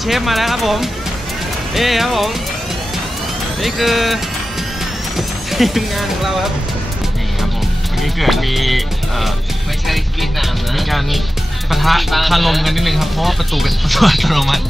เชฟมาแล้วครับผมนี่ครับผมนี่คือทีมงานของเราครับนี่ครับผมวันนี้เกิดมีเอ่อไม่ใช่เวียดนามนะมีการปะทะคารมกันนิดนึงครับเพราะว่าประตูเป็นประตูอัตโนมัติ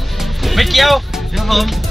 ไม่เกี่ยวครับผมผม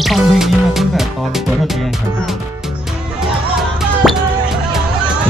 ฟังเพลงนี้มาตั้งแต่ตอนตัวเท่านี้ครับ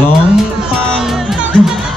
ร้องฟัง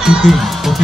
จริงๆโอเค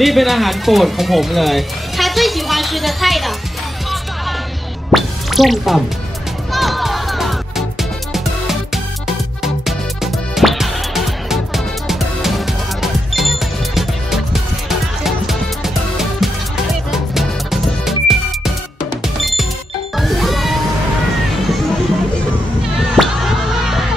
นี่เป็นอาหารโปรดของผมเลย 他最喜欢吃的菜的。ส้มตำ